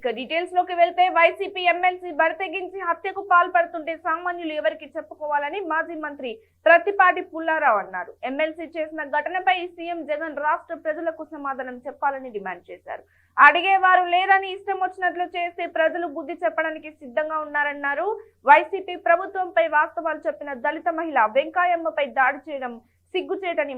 ఇక డీటెయిల్స్లోకి వెళ్తే వైసీపీ ఎమ్మెల్సీ బరితెగించి హత్యకు పాల్పడుతుంటే సామాన్యులు ఎవరికి చెప్పుకోవాలని మాజీ మంత్రి ప్రతిపాటి పుల్లారావు అన్నారు. ఎమ్మెల్సీ చేసిన ఘటనపై సీఎం జగన్ రాష్ట్ర ప్రజలకు సమాధానం చెప్పాలని డిమాండ్ చేశారు. అడిగేవారు లేరని ఇష్టం వచ్చినట్లు చేస్తే ప్రజలు బుద్ధి చెప్పడానికి సిద్ధంగా ఉన్నారన్నారు. వైసీపీ ప్రభుత్వంపై వాస్తవాలు చెప్పిన దళిత మహిళ వెంకాయమ్మపై దాడి చేయడం సిగ్గుచేటని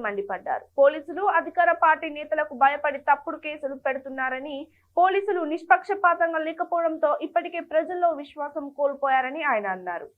మండిపడ్డారు. పోలీసులు అధికార పార్టీ నేతలకు భయపడి తప్పుడు కేసులు పెడుతున్నారని పోలీసులు నిష్పక్షపాతంగా లేకపోవడంతో ఇప్పటికే ప్రజల్లో విశ్వాసం కోల్పోయారని ఆయన అన్నారు.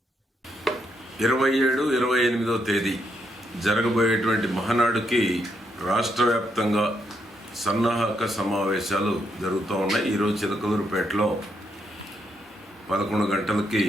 ఇరవై ఏడు ఇరవై ఎనిమిదో తేదీ జరగబోయేటువంటి మహానాడుకి రాష్ట్ర వ్యాప్తంగా సన్నాహక సమావేశాలు జరుగుతూ ఉన్నాయి. ఈరోజు చిలకలూరుపేటలో పదకొండు గంటలకి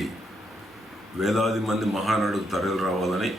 వేలాది మంది మహానాడుకు తరలి రావాలని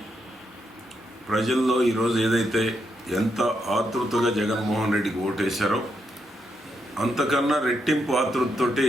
ప్రజల్లో ఈరోజు ఏదైతే ఎంత ఆతృతగా జగన్మోహన్ రెడ్డికి ఓటేశారో అంతకన్నా రెట్టింపు ఆతృతతోటి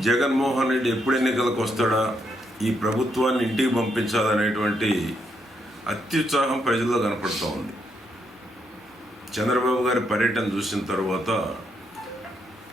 జగన్మోహన్ రెడ్డి ఎప్పుడు ఎన్నికలకు వస్తాడా ఈ ప్రభుత్వాన్ని ఇంటికి పంపించాలనేటువంటి అత్యుత్సాహం ప్రజల్లో కనపడుతూ ఉంది. చంద్రబాబు గారి పర్యటన చూసిన తర్వాత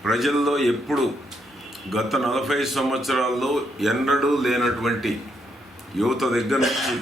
ప్రజల్లో ఎప్పుడు గత నలభై సంవత్సరాల్లో ఎన్నడూ లేనటువంటి యువత దగ్గర నుంచి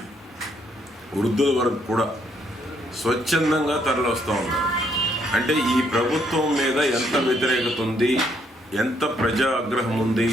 వృద్ధుల వరకు కూడా స్వచ్ఛందంగా తరలిస్తూ ఉన్నారు అంటే ఈ ప్రభుత్వం మీద ఎంత వ్యతిరేకత ఉంది ఎంత ప్రజా ఆగ్రహం ఉంది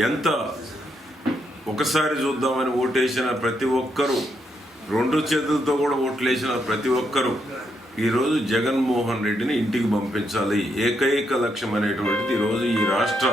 ఎంత ఒకసారి చూద్దామని ఓటేసిన ప్రతి ఒక్కరూ రెండు చేతులతో కూడా ఓట్లేసిన ప్రతి ఒక్కరూ ఈరోజు జగన్మోహన్ రెడ్డిని ఇంటికి పంపించాలి. ఏకైక లక్ష్యం అనేటువంటిది ఈరోజు ఈ రాష్ట్ర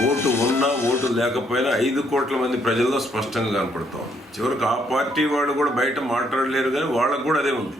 ఓటు ఉన్నా ఓటు లేకపోయినా ఐదు కోట్ల మంది ప్రజల్లో స్పష్టంగా కనపడుతూ ఉంది. చివరికి ఆ పార్టీ వాళ్ళు కూడా బయట మాట్లాడలేరు కానీ వాళ్ళకు కూడా అదే ఉంది.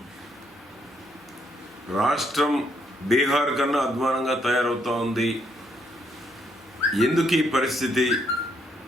రాష్ట్రం బీహార్ కన్నా అధ్వానంగా తయారవుతూ ఉంది. ఎందుకు ఈ పరిస్థితి?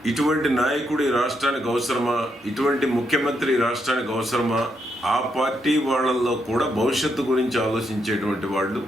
ఇటువంటి నాయకుడు ఈ రాష్ట్రానికి అవసరమా? ఇటువంటి ముఖ్యమంత్రి ఈ రాష్ట్రానికి అవసరమా? ఆ పార్టీ వాళ్ళల్లో కూడా భవిష్యత్తు గురించి ఆలోచించేటువంటి వాళ్ళు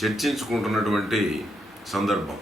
చర్చించుకుంటున్నటువంటి సందర్భం.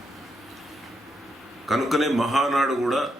కనుకనే మహానాడు కూడా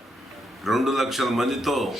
రెండు లక్షల మందితో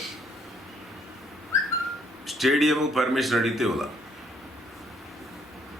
స్టేడియం పర్మిషన్ అడిగితే ఇవ్వాల.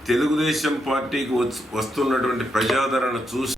తెలుగుదేశం పార్టీకి వస్తున్నటువంటి ప్రజాదరణ చూసి